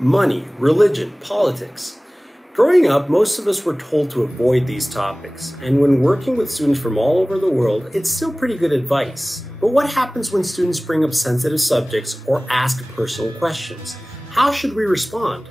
money, religion, politics. Growing up, most of us were told to avoid these topics, and when working with students from all over the world, it's still pretty good advice. But what happens when students bring up sensitive subjects or ask personal questions? How should we respond?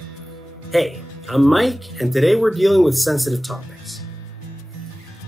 Hey, I'm Mike, and today we're dealing with sensitive topics.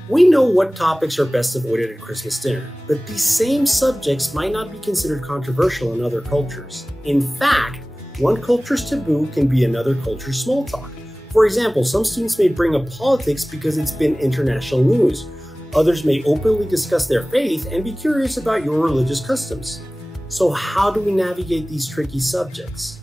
We know what topics are best avoided at Christmas dinner, but these same subjects might not be considered controversial in other cultures. In fact, one culture's taboo can be another culture's small talk. For example, some students may bring up politics because it's been international news. Others may openly discuss their faith and be curious about your religious customs. So how do we navigate these tricky subjects?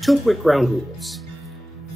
Two quick ground rules.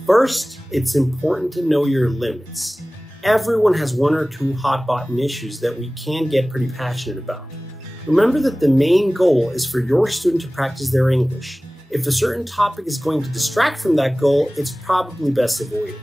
First, it's important to know your limits. Everyone has one or two hot button issues that we can get pretty passionate about. Remember that the main goal is for your student to practice their English. If a certain topic is going to distract from that goal, it's probably best avoided.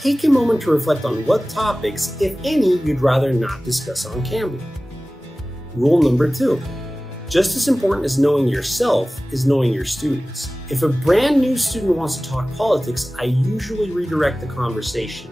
Take a moment to reflect on what topics, if any, you'd rather not discuss on Cambly. Rule number two. Just as important as knowing yourself is knowing your students. If a brand new student wants to talk politics, I usually redirect the conversation.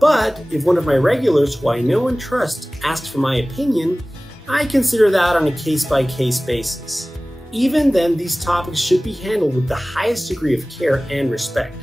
But if one of my regulars who I know and trust asks for my opinion, I consider that on a case by case basis. Even then, these topics should be handled with the highest degree of care and respect.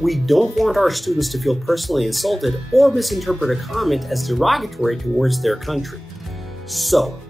We don't want our students to feel personally insulted or misinterpret a comment as derogatory towards their country. So,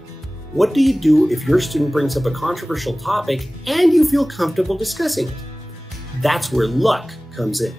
what do you do if your student brings up a controversial topic and you feel comfortable discussing it? That's where luck comes in.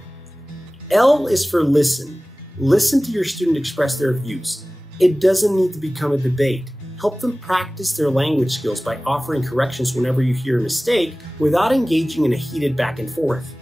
L is for listen. Listen to your student express their views. It doesn't need to become a debate. Help them practice their language skills by offering corrections whenever you hear a mistake without engaging in a heated back and forth.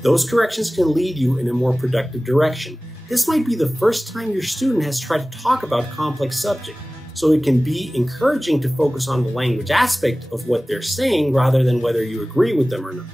Those corrections can lead you in a more productive direction. This might be the first time your student has tried to talk about a complex subject, so it can be encouraging to focus on the language aspect of what they're saying rather than whether you agree with them or not.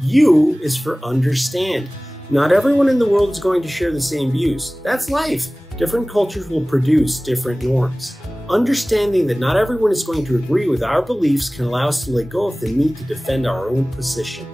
U is for understand. Not everyone in the world is going to share the same views. That's life. Different cultures will produce different norms. Understanding that not everyone is going to agree with our beliefs can allow us to let go of the need to defend our own position.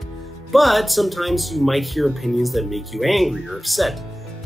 But sometimes you might hear opinions that make you angry or upset.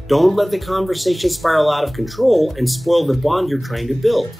Don't let the conversation spiral out of control and spoil the bond you're trying to build.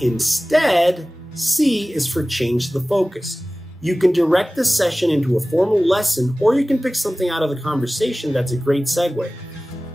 Instead, C is for change the focus. You can direct the session into a formal lesson, or you can pick something out of the conversation that's a great segue.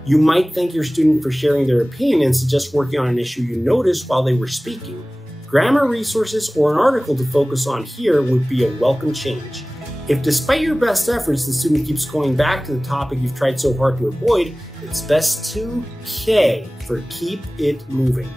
You might thank your student for sharing their opinion and suggest working on an issue you noticed while they were speaking. Grammar resources or an article to focus on here would be a welcome change. If despite your best efforts, the student keeps going back to the topic you've tried so hard to avoid, it's best to K for keep it moving.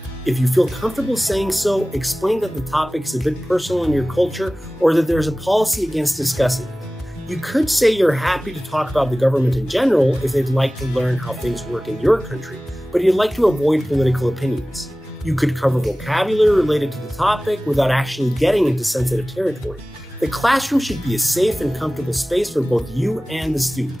If you feel comfortable saying so, explain that the topic is a bit personal in your culture or that there's a policy against discussing it. You could say you're happy to talk about the government in general if they'd like to learn how things work in your country, but you'd like to avoid political opinions. You could cover vocabulary related to the topic without actually getting into sensitive territory. The classroom should be a safe and comfortable space for both you and the student.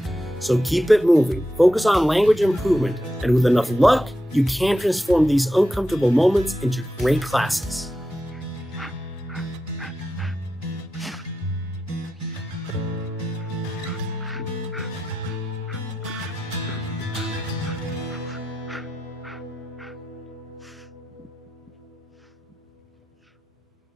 So keep it moving, focus on language improvement, and with enough luck, you can transform these uncomfortable moments into great classes.